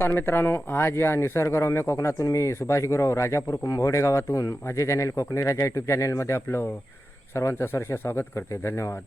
नमस्कार मित्रांनो आज या निसर्गरम्य कोकणातून मी सुभाष गुरव राजापूर कुंभोडे गावातून माझे चॅनेल कोकणी राजा यूट्यूब चॅनेलमध्ये आपलं सर्वांचं सरसे स्वागत करते. धन्यवाद.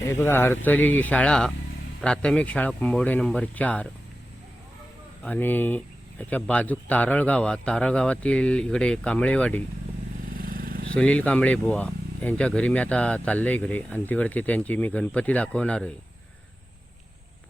हे बघा हरचली शाळा प्राथमिक शाळा कुंभवडे नंबर चार आणि याच्या बाजूक तारळ तारळगावातील इकडे कांबळेवाडी सुनील कांबळे बुवा यांच्या घरी मी आता चाललं इकडे आणि तिकडचे त्यांची मी गणपती दाखवणार आहे.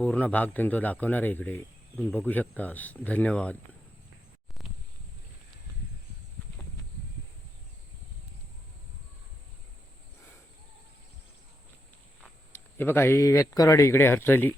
पूर्ण भाग त्यांचा दाखवणार आहे इकडे. तुम्ही बघू शकता धन्यवाद. हे बघा ही वेतकरवाडी इकडे हरचली.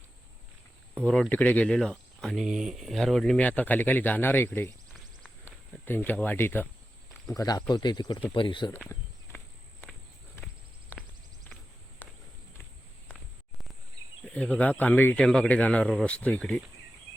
हो, रोड तिकडे गेलेलो. आणि ह्या रोडने मी आता खाली खाली जाणार आहे इकडे. त्यांच्या वाटीत दाखवते तिकडचं परिसर. हे बघा कांबेडी टेंबाकडे जाणारा रस्तो इकडे.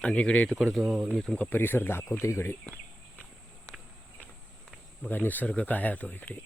आणि इकडे तिकडं मी तुमका परिसर दाखवतो इकडे. बघा निसर्ग काय आहे तो इकडे.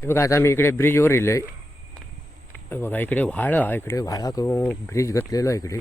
हे बघा आता मी इकडे ब्रिजवर येलो आहे बघा इकडे व्हाळ आहे इकडे व्हाळा करून ब्रिज घातलेला आहे इकडे.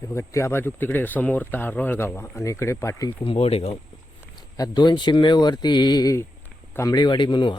हे बघा त्या बाजूक तिकडे समोर तारळ गाव आणि इकडे पाटी कुंभवडे गाव या दोन शिम्मेवरती कांबळीवाडी म्हणू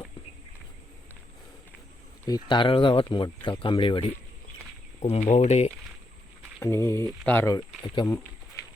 ही. तारळ गावात मोठा कांबळीवाडी. कुंभवडे आणि तारळ याच्या म-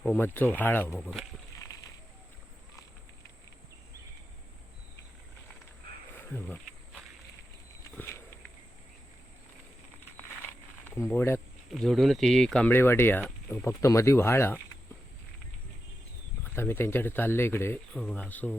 मधचं व्हाळ आहे बघा. कुंभवड्यात जोडूनच ही कांबळेवाडी आहे फक्त मधी व्हाळ आहे आता मी त्यांच्याकडे चाललो इकडे. असो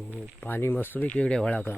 पाणी मस्तपैकी इकडे व्हाळा का?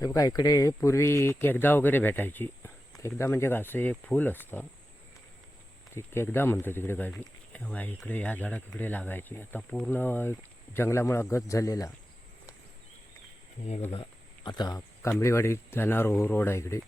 हे बघा इकडे पूर्वी केकदा वगैरे भेटायची. केकदा म्हणजे असं एक फूल असतं. ते केकदा म्हणतो तिकडे काही तेव्हा इकडे ह्या झाडात इकडे लागायचे. आता पूर्ण जंगलामुळं गत झालेला. हे बघा आता कांबळीवाडीत जाणार हो रोड आहे इकडे.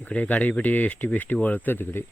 इकडे गाडी बिडी एस टी बिष्टी वळतं तिकडे.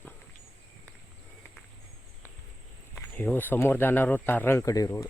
हे हो समोर जाणार हो तारळकडे रोड.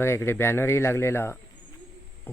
बघा इकडे बॅनरही लागलेला.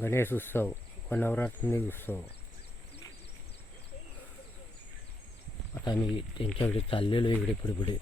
गणेश उत्सव व नवरात्री उत्सव. आता मी त्यांच्याकडे चाललेलो इकडे पुढे पुढे.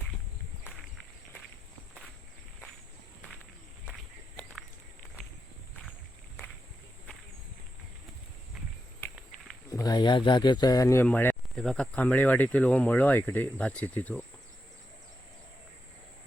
बघा या जागेचा आणि मळ्या हे बघा कांबळेवाडीतील हो मळो आहे इकडे भात शेतीचो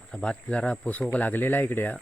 आता भात जरा पुसवक लागलेला आहे इकडे हा.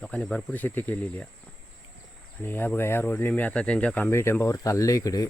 लोकांनी भरपूर शेती केलेली आहे. आणि या बघा या रोडने मी आता त्यांच्या कांबळी टेंबावर चाललो इकडे.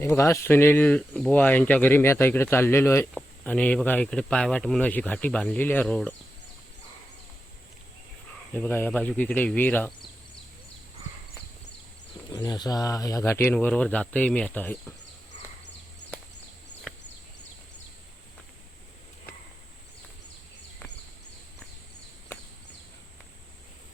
हे बघा सुनील बुवा यांच्या घरी मी आता इकडे चाललेलो आहे. आणि हे बघा इकडे पायवाट म्हणून अशी घाटी बांधलेली आहे रोड. हे बघा या बाजूक इकडे विहीर आहे. आणि असा या घाटींबरोबर जातोय मी आता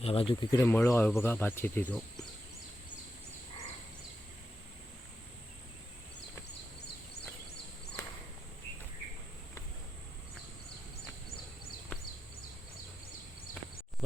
या बाजूक इकडे मळो आहे बघा भात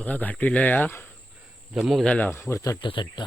बघा घाटीला या. जमूक झाला वर चढता चढता.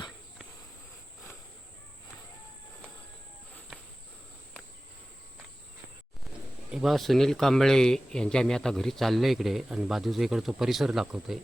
हे सुनील कांबळे यांच्या मी आता घरी चाललो इकडे आणि बाजूचा इकडचा परिसर दाखवतोय.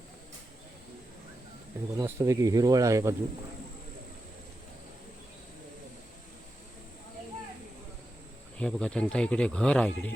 मस्तपैकी हिरवळ आहे बाजू. हे बघा त्यांचा इकडे घर आहे इकडे.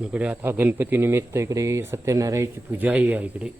इकडे आता गणपती निमित्त इकडे सत्यनारायणची पूजाही आहे इकडे.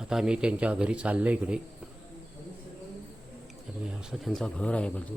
आता आम्ही त्यांच्या घरी चाललो इकडे. असं त्यांचा घर आहे बाजू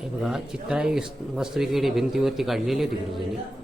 हे बघा चित्र आहे मस्त भिंतीवरती काढलेली आहे तिकडे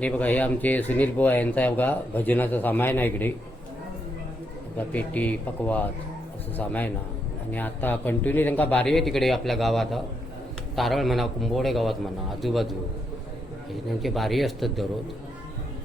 आणि बघा हे आमचे सुनील बुवा यांचा बघा भजनाचं सामान आहे इकडे. बघा पेटी पकवात असं सामान आहे. आणि आता कंटिन्यू त्यांना बारी आहे तिकडे आपल्या गावात. तारळ म्हणा कुंभोडे गावात म्हणा आजूबाजू. हे त्यांचे बारी असतात दररोज.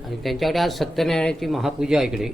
आणि त्यांच्याकडे आज सत्यनारायणाची महापूजा इकडे.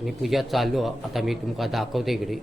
आणि पूजा चालू आता मी तुमका दाखवते इकडे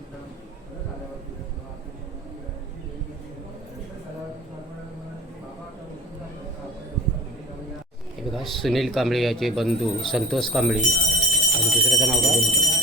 हे बघा सुनील कांबळे याचे बंधू संतोष कांबळे आणि दुसऱ्याचं नाव काय?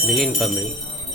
मिलिंद कांबळे.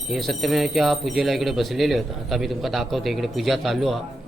हे सत्यनारायणच्या पूजेला इकडे बसलेले आहेत आता मी तुमका दाखवतो इकडे पूजा चालू आहे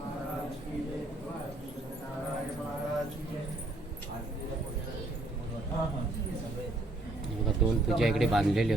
हे बघा दोन पूजा इकडे बांधलेले आहेत आणि पूजेक इकडे बसलेली आहेत प्रजाहितदक्षाचा अफगाण नावाचा एक राजा होता सत्यनारायणचा प्रसाद होता त्या काळामध्ये त्याला अतिशय दुःख सोसावे लागले होते एकदा हा राजा अरण्यात गेला असता त्याने अनेक हिंसक शिकार केले नंतर दोन पूजा इकडे बांधलेले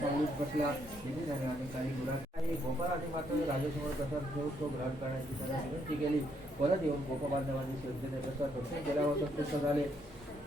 पाऊस बसला तिथे त्याने अनेक काही गुलाम आणि गोपाळ आणि मात्र राजासमोर प्रसाद घेऊन तो ग्रहण करण्याची त्याने विनंती केली परत येऊन गोपबांधवांनी श्रद्धेने प्रसाद भक्षण केल्यावर संतुष्ट झाले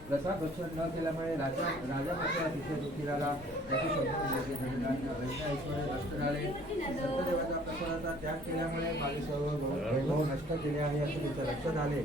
प्रसाद भक्षण न केल्यामुळे राजा राजा मात्र अतिशय दुःखी झाला. त्याची नष्ट झाले. सत्यदेवाचा प्रसादाचा त्याग केल्यामुळे माझे सर्व वैभव नष्ट केले आहे असे तिचे लक्षात आले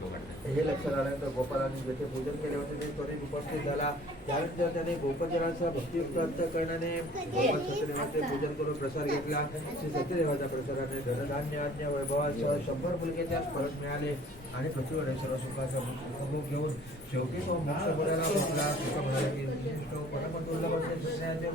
हे लक्षात आल्यानंतर गोपालाने जेथे पूजन केले होते ते त्वरित उपस्थित झाला. त्यानंतर त्याने गोपजनाचा भक्ती प्राप्त करण्याने गोपाल सत्यदेवाचे पूजन करून प्रसार घेतला. श्री सत्यदेवाच्या प्रसाराने धनधान्य आज्ञा वैभवासह शंभर मुलगे त्यास परत मिळाले आणि पृथ्वीवर सर्व सुखाचा उपभोग घेऊन शेवटी तो मुक्त बोलायला बसला. सुख म्हणाला की तो हो, परम दुर्लभ असे सत्याचे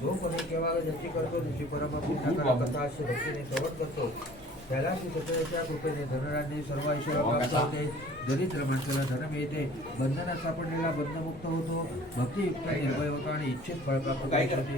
जो कोणी केव्हा जशी करतो त्याची परम कथा अशी भक्तीने श्रवण करतो. त्याला श्री सत्याच्या कृपेने धनराज्ञे सर्व ऐश्वर्य प्राप्त होते. दरिद्र माणसाला धन मिळते. बंधनात सापडलेला बंधमुक्त होतो. भक्तियुक्त निर्भय होतो आणि इच्छित फळ प्राप्त करतो?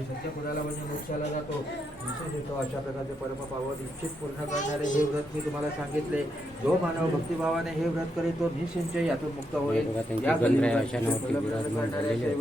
सत्य पदाला म्हणजे मोक्षाला जातो? निश्चित येतो अशा प्रकारचे परम पावन इच्छित पूर्ण करणारे हे व्रत मी तुम्हाला सांगितले. जो मानव भक्तिभावाने हे व्रत करेल तो निसंचय यातून मुक्त होईल. हे या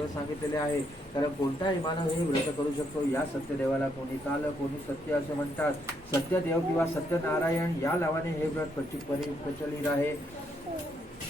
सांगितलेले आहे. कारण कोणताही मानव हे व्रत करू शकतो. या सत्यदेवाला कोणी काल कोणी सत्य असे म्हणतात. सत्यदेव किंवा सत्यनारायण या नावाने हे व्रत प्रचि- परि- प्रचलित आहे.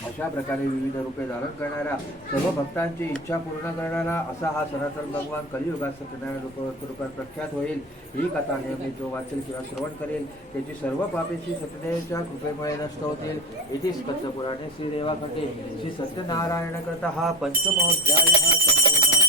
अशा प्रकारे विविध रूपे धारण करणारा सर्व भक्तांची इच्छा पूर्ण करणारा असा हा सनातन भगवान कलियुगात सत्यनारायण रूप रूपात प्रख्यात होईल. ही कथा नेहमी जो वाचेल किंवा श्रवण करेल त्याची सर्व पापेची सत्यदेवाच्या कृपेमुळे नष्ट होतील. येथे स्कंद पुराणे श्रीदेवाकडे. श्री सत्यनारायण करता हा पंचमोध्याय हा संपूर्ण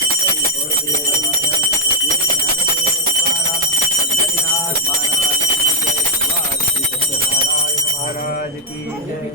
महाराज की जय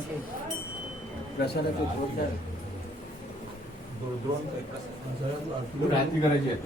क्रांती करायची आहे.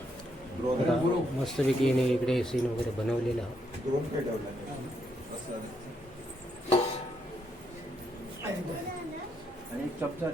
मस्तपैकी हिने इकडे सीन वगैरे बनवलेला. आणि चमचा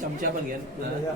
चमचा पण घ्या. हे.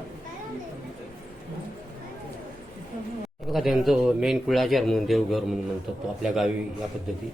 बघा त्यांचं मेन कुळाचार म्हणून देवघर म्हणून म्हणतात तो आपल्या गावी या पद्धती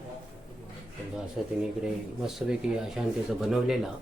असं त्यांनी इकडे मस्तपैकी अशांतीचं बनवलेला.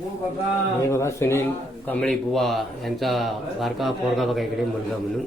हे बघा सुनील कांबळे बुवा यांचा बारका पोरगा बघा इकडे मुलगा म्हणून.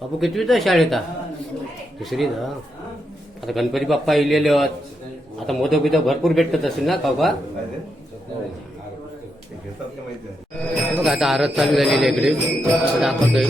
बापू कितवीचा शाळेत? दुसरी ना आता गणपती बाप्पा येलेले आहेत आता मोदक बिदक भरपूर भेटत असेल ना का बघा आता आरत चालू झालेली इकडे. दाखवतोय.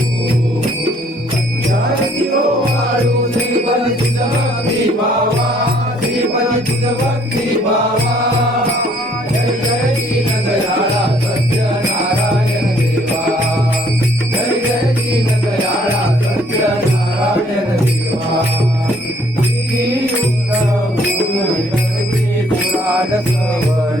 पाद सवन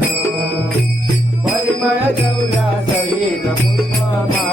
परिमळ जवला सहित पुष्पमा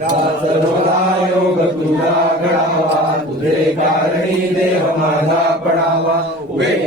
सदा सर्वदा योग तुझा घडावा तुझे कारणी देव माझा पडावा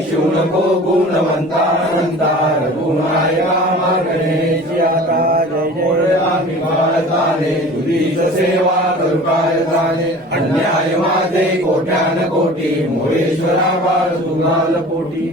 शिव नको गुणवंता म्हणता रघुनायका मागण्याची आता जय आम्ही बाळ झाले तुझीच सेवा करू काय झाले अन्याय माझे कोट्यान कोटी मोरेश्वरा बाळ तुझाल पोटी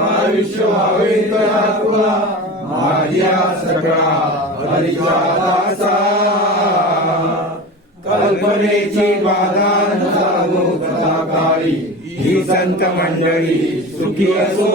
आयुष्य व्हावे तुला तुला माझ्या सगळा हरिचा कल्पनेची बाधा न लागो कथा काळी ही संत मंडळी सुखी असो.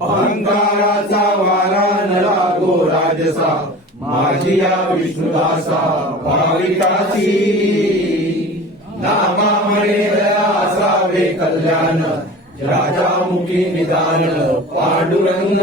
अहंकाराचा वारा न लागो राजसा माझी या विष्णुदासा भाविकाची. नामा नामामणे असावे कल्याण राजामुखी निदान पांडुरंग।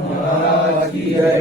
महाराज की जय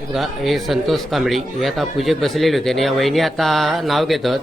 बघा हे संतोष कांबळी हे आता पूजेक बसलेले होते आणि या वहिनी आता नाव घेतात.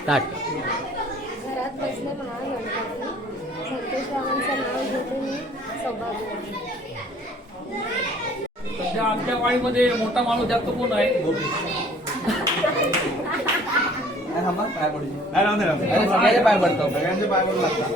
स्टार्ट घरात बसले महागणपती संतोष रावांचं नाव घेते मी सौभाग्यवती सध्या आमच्या वाडीमध्ये मोठा माणूस जास्त कोण आहे? सगळ्याचे पाय पडतो. सगळ्यांचे पाय पडू लागतात.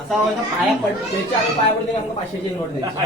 असा आवाज पाया पड त्याच्या आधी पाय पडते का पाचशेची नोट द्यायची हा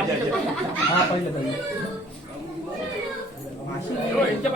हा, सगळ्यांचे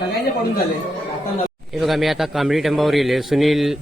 सगळ्यांचे पडून झाले. आता नवीन हे बघा मी आता कांबळी टेंबावर येले सुनील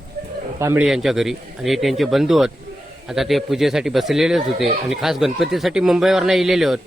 कांबळी यांच्या घरी. आणि त्यांचे बंधू आहेत आता ते पूजेसाठी बसलेलेच होते. आणि खास गणपतीसाठी मुंबईवरनं येलेले होत.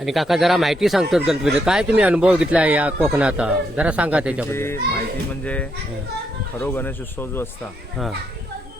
आणि काका जरा माहिती सांगतात गणपती काय तुम्ही अनुभव घेतला या कोकणात जरा सांगा त्याच्याबद्दल. त्याची माहिती म्हणजे खरो गणेश उत्सव जो असता हां.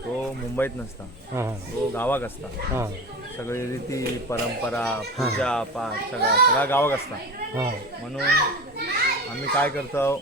तो मुंबईत नसता. हां. तो गावाक असता. हां. सगळी रीती परंपरा पूजा पाठ सगळा सगळा गावाक असता. हां. म्हणून आम्ही काय करतो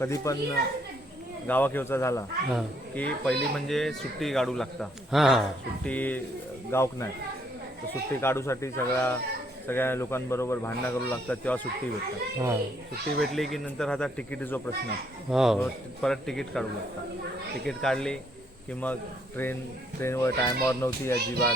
कधी पण गावाक येऊचा झाला हां. की पहिली म्हणजे सुट्टी काढू लागता. हां. सुट्टी गावक नाही. तर सुट्टी काढूसाठी सगळ्या सगळ्या लोकांबरोबर भांडणं करू लागतात तेव्हा सुट्टी भेटतात. हां. सुट्टी भेटली की नंतर आता तिकीटीचा प्रश्न. हो. परत तिकीट काढू लागतात. तिकीट काढली की मग ट्रेन ट्रेनवर टायमावर नव्हती अजिबात.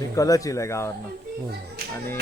मी कलच येईल गावावरनं. हं. आणि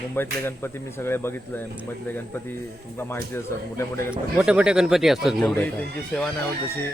मुंबईतले गणपती मी सगळे बघितलंय. मुंबईतले गणपती तुमका माहिती असतात. मोठे मोठे गणपती मोठे मोठे गणपती असतात त्यांची सेवा नाही होत तशी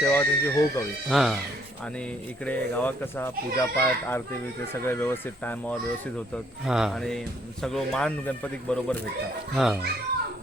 सेवा त्यांची होऊ हवी हां. आणि इकडे गावात कसा पूजापाठ आरती बिरती सगळे व्यवस्थित टायमावर व्यवस्थित होतात. आणि सगळं मान गणपतीक बरोबर भेटतात. हां.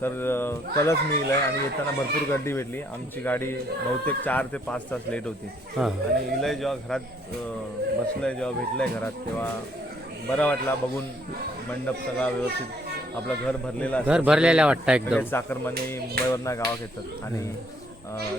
तर कलच मिळलंय आणि येताना भरपूर गर्दी भेटली. आमची गाडी बहुतेक चार ते पाच तास लेट होती. आणि इलय जेव्हा घरात बसलंय जेव्हा भेटलंय घरात तेव्हा बरा वाटला बघून मंडप सगळा व्यवस्थित आपलं घर भरलेलं. घर भरलेल्या वाटतं एकदम. चाकरमानी मुंबईवरनं गावात येतात. आणि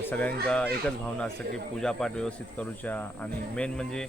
सगळ्यांका एकच भावना असतं की पूजापाठ व्यवस्थित करूच्या आणि मेन म्हणजे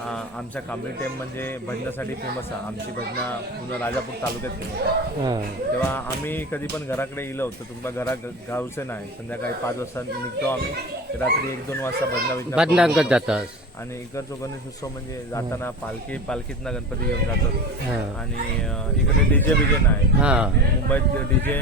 आमच्या कांबळी टेम म्हणजे भजनासाठी फेमस आहे. आमची भजना पूर्ण राजापूर तालुक्यात फेमस आहे. तेव्हा आम्ही कधी पण घराकडे येलो होतो तुमका घरात गावचे नाही. संध्याकाळी पाच वाजता निघतो आम्ही. रात्री एक दोन वाजता भजना येतो. जातात. आणि इकडचं गणेश उत्सव म्हणजे जाताना पालखी पालखीतनं गणपती घेऊन जातात आणि इकडे डीजे बीजे नाही. हां. मुंबईत डीजे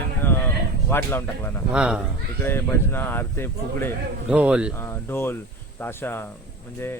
वाट लावून टाकला ना. इकडे भजना आरते फुगडे ढोल. ढोल ताशा म्हणजे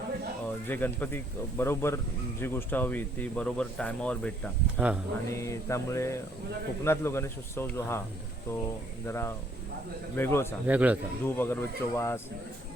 जे गणपती बरोबर जी गोष्ट हवी ती बरोबर टायमावर भेटतात. आणि त्यामुळे कोकणातलो गणेशोत्सव जो हा तो जरा वेगळोच वेगळंच. धूप अगरबत्तीचा वास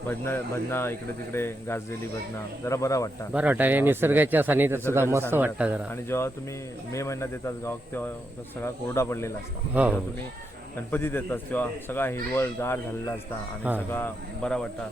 भजना भजना इकडे तिकडे गाजलेली भजना जरा बरा वाटतात बरं वाटतं आणि निसर्गाच्या सानिध्यात सुद्धा मस्त वाटतं जरा. आणि जेव्हा तुम्ही मे महिन्यात येतात गावात तेव्हा सगळा कोरडा पडलेला असता. हो, हो. तुम्ही गणपती देतात तेव्हा सगळा हिरवळ गार झालेला असता आणि हा. सगळा बरा वाटता.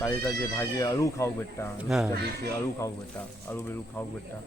काळीचा जे भाजी अळू खाऊ भेटता. दिवशी अळू खाऊ भेटता अळू बिळू खाऊ भेटता.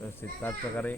व्यवस्थित. त्याच प्रकारे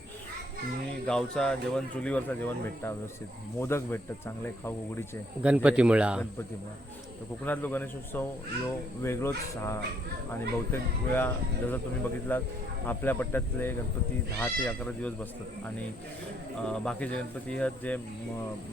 तुम्ही गावचा जेवण चुलीवरचा जेवण भेटता व्यवस्थित. मोदक भेटतात चांगले खाऊ उघडीचे गणपतीमुळा गणपतीमुळे तर कोकणातलो गणेशोत्सव ह्यो वेगळोच हा. आणि बहुतेक वेळा जसं तुम्ही बघितलात आपल्या पट्ट्यातले गणपती दहा ते अकरा दिवस बसतात. आणि बाकीचे गणपती आहेत जे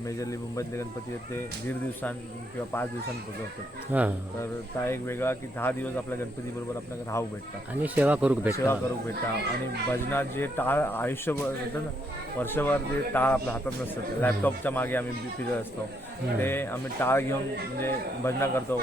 मेजरली मुंबईतले गणपती आहेत ते दीड दिवसां किंवा पाच दिवसांनी पोचवतात हां. तर त्या एक वेगळा की दहा दिवस आपल्या गणपती बरोबर आपल्याला राहू भेटतात. आणि सेवा करूक सेवा भेटता करूक भेटता आणि भजनात जे टाळ आयुष्यभर ना, वर्षभर जे टाळ आपल्या हातात नसतं. लॅपटॉपच्या मागे आम्ही फिरत असतो. ते आम्ही टाळ घेऊन म्हणजे भजना करतो.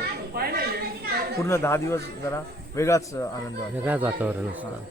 पूर्ण दहा दिवस जरा वेगळाच आनंद वेगळाच वातावरण असतं.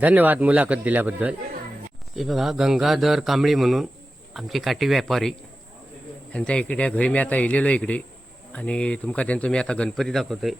धन्यवाद मुलाखत दिल्याबद्दल. हे बघा गंगाधर कांबळी म्हणून आमचे काठी व्यापारी. यांच्या इकडे घरी मी आता येलेलो इकडे. आणि तुमका त्यांचं मी आता गणपती दाखवतोय.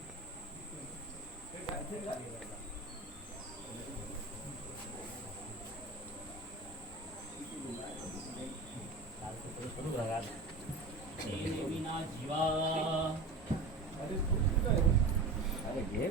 हे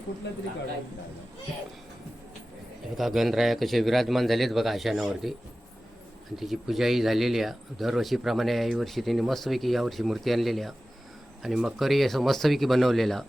बघा गणराया कसे विराजमान झालेत बघा आशानावरती. आणि तिची पूजाही झालेली आहे. दरवर्षीप्रमाणे याही वर्षी त्यांनी मस्तपैकी यावर्षी मूर्ती आणलेली आहे आणि मकरही असं मस्तपैकी बनवलेला.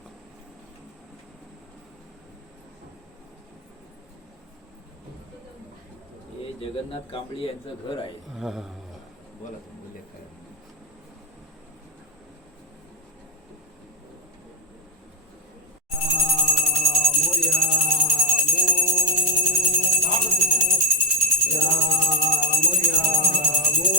हे जगन्नाथ कांबळी यांचं घर आहे. हां हां हां. बोला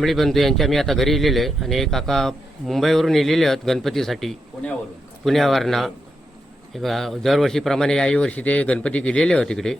कांबळी बंधू यांच्या मी आता घरी इलेले आणि एक काका मुंबईवरून इलेले आहेत गणपतीसाठी. पुण्यावरून. पुण्यावरना. हे बघा दरवर्षीप्रमाणे याही वर्षी ते गणपती गेलेले होते तिकडे.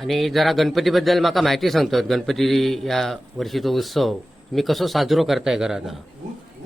आणि जरा गणपतीबद्दल माका माहिती सांगतात गणपती या वर्षीचा उत्सव. मी कसं साजरो करताय घरात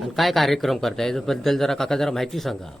आणि काय कार्यक्रम करताय? याबद्दल जरा काका जरा माहिती सांगा.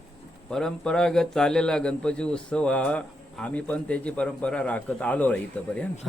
परंपरागत चाललेला गणपती उत्सव हा आम्ही पण त्याची परंपरा राखत आलो इथंपर्यंत.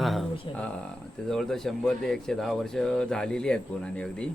ते जवळजवळ शंभर ते एकशे दहा वर्ष झालेली आहेत पुण्याने अगदी.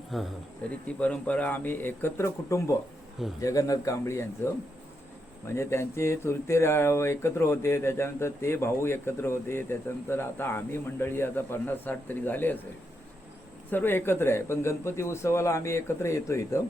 तरी ती परंपरा आम्ही एकत्र कुटुंब जगन्नाथ कांबळी यांचं म्हणजे त्यांचे चुलते एकत्र होते त्याच्यानंतर ते भाऊ एकत्र होते त्याच्यानंतर आता आम्ही मंडळी आता पन्नास साठ तरी झाले असेल. सर्व एकत्र आहे पण गणपती उत्सवाला आम्ही एकत्र येतो इथं.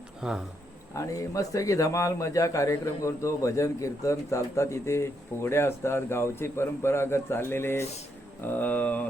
आणि मस्त की धमाल मजा कार्यक्रम करतो भजन कीर्तन चालतात इथे. फुगड्या असतात गावचे परंपरागत चाललेले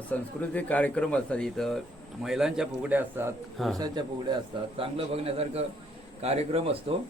सांस्कृतिक कार्यक्रम असतात इथं. महिलांच्या फुगड्या असतात पुरुषांच्या फुगड्या असतात. चांगलं बघण्यासारखं कार्यक्रम असतो.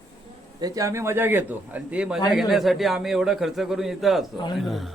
त्याची आम्ही मजा घेतो. आणि ते मजा घेण्यासाठी आम्ही एवढा खर्च करून इथं असतो.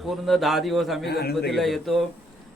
पूर्ण दहा दिवस आम्ही गणपतीला येतो.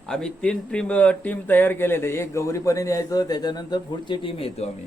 आम्ही तीन टीम टीम तयार केलेले एक गौरीपर्यंत यायचं त्याच्यानंतर पुढची टीम येतो आम्ही.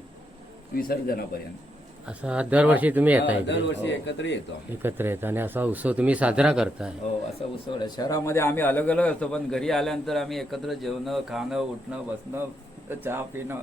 विसर्जनापर्यंत. असा दरवर्षी तुम्ही येता हा, इकडे. दरवर्षी एकत्र येतो. एकत्र येत आणि असा उत्सव तुम्ही साजरा करताय. हो असा उत्सव आहे. शहरामध्ये आम्ही अलग अलग असतो पण घरी आल्यानंतर आम्ही एकत्र जेवणं खाणं उठणं बसणं चहा पिणं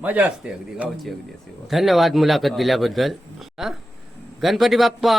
मजा असते अगदी गावची अगदी असे धन्यवाद मुलाखत दिल्याबद्दल. हा? गणपती बाप्पा!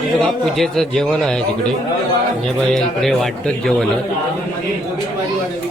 हे बघा पूजेचं जेवण आहे तिकडे. हे बघा इकडे वाटतच जेवण आहे.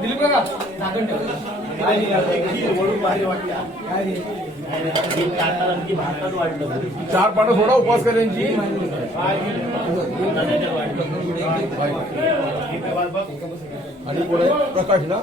दिलीप काका झाकण ठेव. चार पानं सोडा उपवास करायची आणि आहे? प्रकाश ना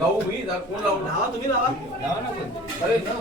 लावू मी कोण लावू लावा तुम्ही लावा अरे ना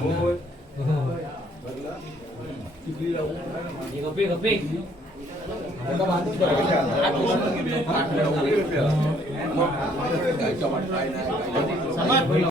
होय. गप्पे गप्पे आता बांधून ठेवा. मग काय नाही, काय नाही.